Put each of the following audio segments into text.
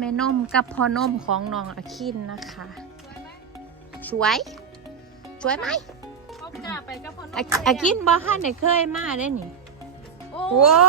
แม่นมกับพ่อนมของน้องอาคินนะคะสวยสวยไหมเขากล้าไปกับพ่ออาอาคินบ่ฮันได้เคยมาได้นี่โอ้ว้า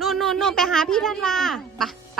นู่นนู่นนู่นไปหาพี่ธันวาไปไป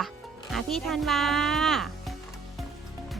หาพี่ธันวา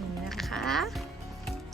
นี่นะคะ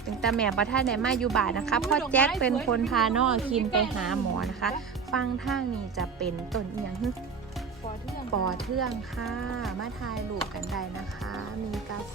เป็นตาแม่ประท่านไหนมาอยู่บ้านนะคะพ่อแจ็คเป็นคนพาน้องอาคินไปหาหมอนะคะ ฟังทางนี้จะเป็นต้นเอียงฮึปอเทื่องปอเทื่องค่ะ มาทายรูป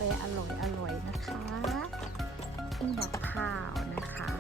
ฟอร่อยอร่อยนะคะนี่บอกข้าวนะคะ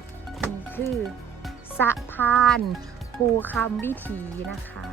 นี่คือสะพานภูคำวิถีนะคะ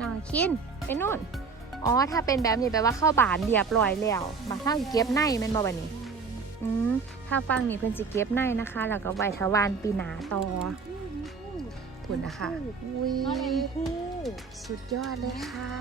นอคินไปนู่น อ๋อ ถ้าเป็นแบบนี้แปลว่าเข้าบานเรียบร้อยแล้วมาเท่าสิเก็บในมันบ่บันนี้อืมถ้าฟังนี่เพิ่อนสิเก็บในนะคะ แล้วก็ไว้ทวานปีหนาต่อ ถุนนะคะอุ้ยน้องเป็นคู่สุดยอดเลยค่ะ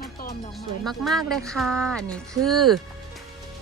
มาตอมดอกไม้สวยมากๆเลยค่ะ นี่คือ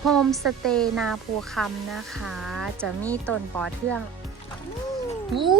โฮมสเตย์นาภูคำนะคะ จะมีต้นปอเทืองวู้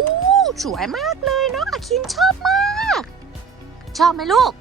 สวยมากเลยเนาะอาคินชอบมาก ชอบไหมลูก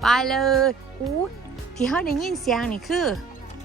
ไปเลยอู้ที่เขาได้ยินเสียงนี่คือ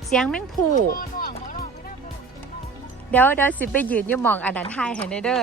เสียงแมงผูพ่อหน่วงพ่อหน่วงไม่ได้พ่อหน่วงไม่ได้เดี๋ยวเดี๋ยวสิไปยืนอยู่หมองอันนั้นทายให้ได้เด้อ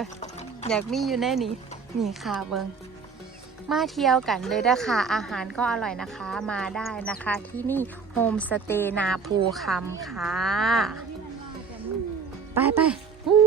อยากมีอยู่แน่นี้นี่ค่ะเบิงมาเที่ยวกันเลยนะคะอาหารก็อร่อยนะคะมาได้นะคะที่นี่โฮมสเตย์นาภูคำค่ะ ไปไปอู้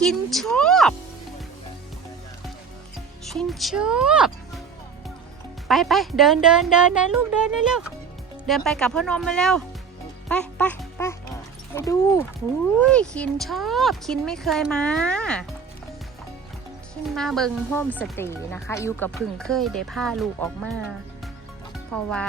กินชอบชินชอบ ไปไปเดินเดินเดินเดินลูกเดินเร็วเดินไปกับพ่อนมมาเร็วไปไปไปไปดูอุ้ยคินชอบคินไม่เคยมา คินมาเบิงโฮมสเตย์นะคะอยู่กับพึ่งเคยได้ผ้าลูกออกมา เพราะว่า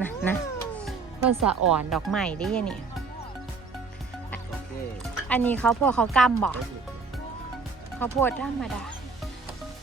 นะนะเพื่อนสะอ่อนดอกใหม่ได้ยังนี่โอเคอันนี้เขาโพดเขากำบอกเขาโพดธรรมดา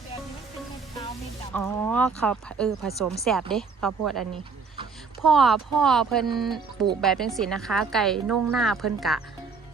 แบบนี้เป็นมะพร้าวไม่ดำอ๋อเขาเออผสมแสบเด้ข้าวโพดอันนี้ พ่อพ่อเพิ่นปลูกแบบจังสีนะคะ ไก่นุ่งหน้าเพิ่นกะ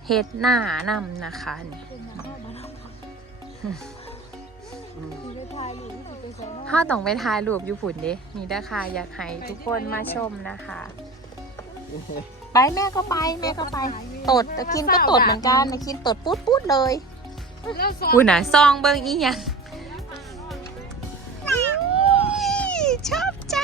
เฮ็ดหน้านำนะคะนี่ ถ่ายรูปที่ไปใส่หม้อถ้าต้องไปถ่ายรูปอยู่ฝุ่นเด้นี่เด้อค่ะ อยากให้ทุกคนมาชมนะคะ ไปแม่ก็ไปแม่ก็ไป ตดตะกินก็ตดเหมือนกันตะกินตดปุ๊ดปุ๊ดเลยแล้วซองอุ้ยน่ะซองเบิ่งอีหยังชอบใจ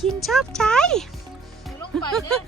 กินชอบใจ ลงไปเนี่ย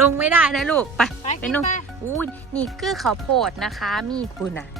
ลงไม่ได้นะลูก ไปไปไปกินนู่นไปอู้ยนี่คือข้าวโพดนะคะ มีปุ่นอะดูไหน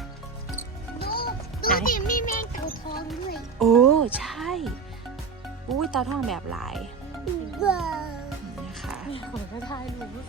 ดูดิมีแมงเต่าทองด้วยโอ้ใช่อุ้ยเตาท่องแบบหลายว้าวนะคะขอก็ถ่ายรูป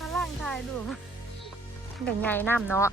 ข้างล่างถ่ายรูปเป็นไงน้ำเนาะ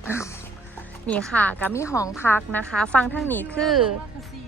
นี่ค่ะกับมีห้องพักนะคะ ฟังทางนี้คือ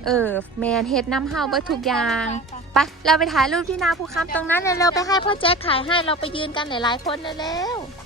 เออแมนเฮ็ดน้ำเฮาเบิดทุกอย่างไปเราไปถ่ายรูปที่นาภูคำตรงนั้นเร็วๆไปให้พ่อแจ็คถ่ายให้เราไปยืนกันหลายๆคนเร็วๆ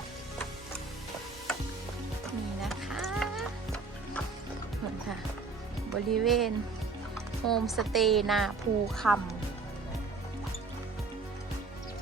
ริเวณโฮมสเตย์นาภูคำ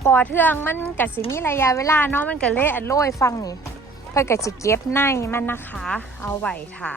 ปอเทืองมันกัสิมีระยะเวลาเนาะมันก็เลยอันโรยฟังนี่เพื่อกัสิเก็บในมันนะคะ เอาไว้ค่ะ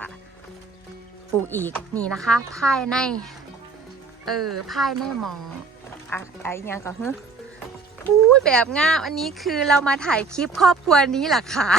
ปลูกอีกนี่นะคะภายใน เออภายในหมองอะไอ้ยังก็เฮ้อู้แบบงามอันนี้คือเรามาถ่ายคลิปครอบครัวนี้แหละค่ะ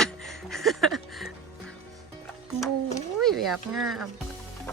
อู้แบบงาม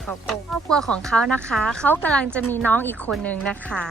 ขอบคุณครอบครัวของเขานะคะ เขากำลังจะมีน้องอีกคนนึงนะคะ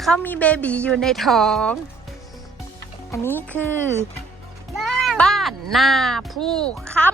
เขามีเบบีอยู่ในท้อง อันนี้คือ บ้านนาผู้คำ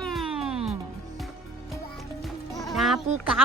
นาผู้กำ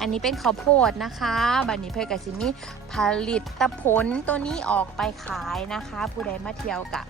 อันนี้เป็นข้าวโพดนะคะบันนี้เพยกับซิมีผลิตผลตัวนี้ออกไปขายนะคะ ผู้ใดมาเที่ยวกะ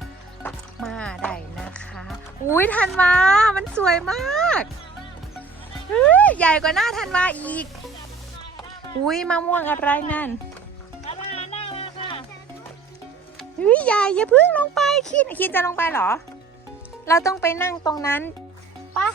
มาได้นะคะ อุ้ยธันวามันสวยมาก เฮ้ยใหญ่กว่าหน้าธันวาอีก อุ้ยมะม่วงอะไรนั่นเฮ้ยใหญ่อย่าเพิ่งลงไปคิดคิดจะลงไปเหรอ เราต้องไปนั่งตรงนั้นปะ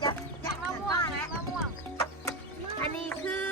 อย่าอย่ามะม่วงนะมะม่วง อันนี้คือ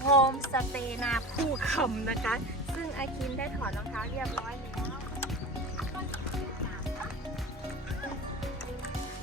โฮมสเตย์นาภูคำนะคะ ซึ่งอาคินได้ถอดรองเท้าเรียบร้อยแล้ว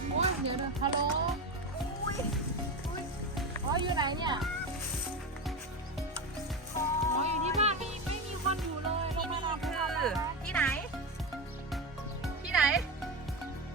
โอ้ยเดี๋ยวเดี๋ยวฮัลโหล อุ้ยอุ้ยโอ้ยอยู่ไหนเนี่ยอ๋ออยู่ที่บ้านไม่ไม่มีคนอยู่เลยลงมาลองคือที่ไหน ที่ไหน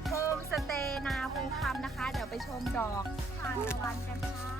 โฮมสเตย์นาภูคำนะคะ เดี๋ยวไปชมดอกทานตะวันกันค่ะ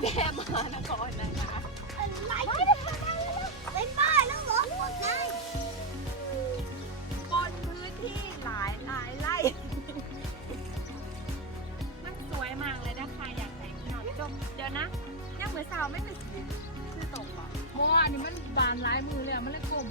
กรุงเทพมานครนะคะอะไรไม่ได้ทำอะไรเลยเป็นบ้าแล้วเหรอพวกนายบนพื้นที่หลายหลายไร่มันสวยมากเลยนะคะอยากให้พี่น้องชมเดี๋ยวนะยังเหมือนสาวไม่เป็นสีคือตกเหรอเพราะว่าอันนี้มันบานหลายมือเลยอะมันเลยกลม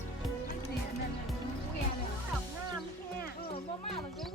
เนี่ยนั่นนั่นแกเนี่ยดอกงามแค่เออบ่มากหรอกเจ้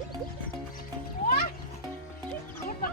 แล้วโอ๊ยรถมั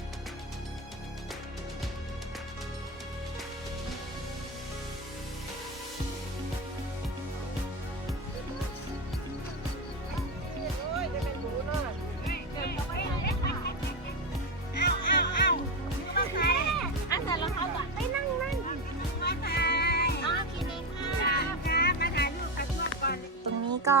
ก็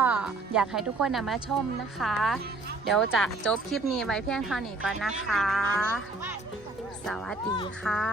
อยากให้ทุกคนนะมาชมนะคะ เดี๋ยวจะจบคลิปนี้ไว้เพียงเท่านี้ก่อนนะคะ สวัสดีค่ะ